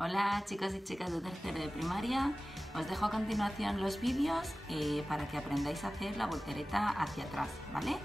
Hola chicos y chicas de tercero de primaria, os dejo a continuación los vídeos eh, para que aprendáis a hacer la voltereta hacia atrás, ¿vale?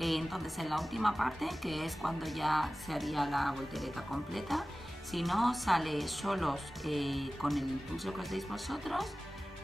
Eh, entonces en la última parte, que es cuando ya se haría la voltereta completa, si no sale solos eh, con el impulso que os deis vosotros,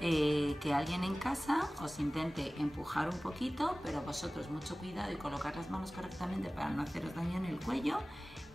que alguien en casa os intente empujar un poquito, pero vosotros mucho cuidado y colocar las manos correctamente para no haceros daño en el cuello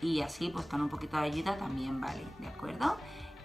y así pues con un poquito de ayuda también vale, ¿de acuerdo?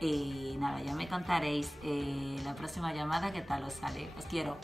Y nada, ya me contaréis eh, la próxima llamada qué tal os sale. Os quiero.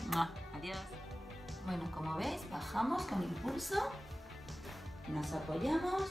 Adiós. Bueno, como veis, bajamos con impulso, nos apoyamos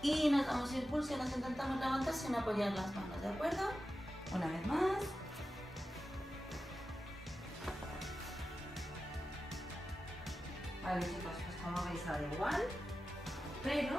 y nos damos impulso y nos intentamos levantar sin apoyar las manos, ¿de acuerdo? Una vez más. Vale chicos, pues como veis ahora igual, pero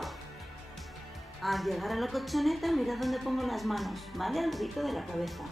al llegar a la colchoneta, mira dónde pongo las manos, ¿vale? Al rito de la cabeza.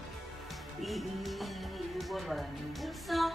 Y, vuelvo a dar mi impulso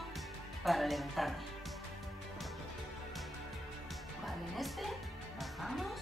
para levantarme. Vale, en este, bajamos.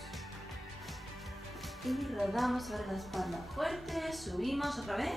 Y rodamos sobre la espalda fuerte, subimos otra vez.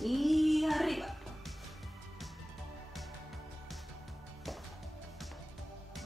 Y arriba.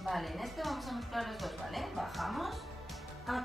Vale, en este vamos a mezclar los dos, ¿vale? Bajamos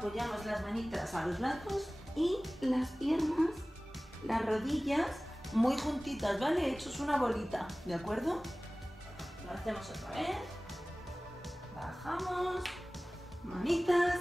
apoyamos las manitas a los lados y las piernas, las rodillas muy juntitas, ¿vale? Hechos una bolita, ¿de acuerdo? Lo hacemos otra vez. Bajamos, manitas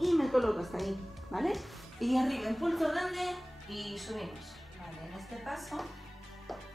y me coloco hasta ahí, ¿vale? Y arriba, impulso grande y subimos. Vale, en este paso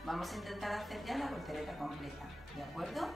vamos a intentar hacer ya la voltereta completa, ¿de acuerdo?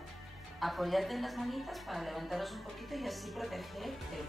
apoyarte en las manitas para levantaros un poquito y así proteger el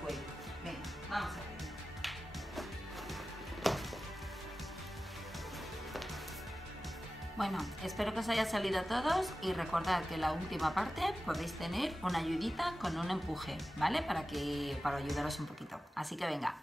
Bueno, espero que os haya salido a todos y recordad que la última parte podéis tener una ayudita con un empuje, ¿vale? Para, que, para ayudaros un poquito. Así que venga,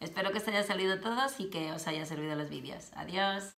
espero que os haya salido a todos y que os haya servido los vídeos. Adiós.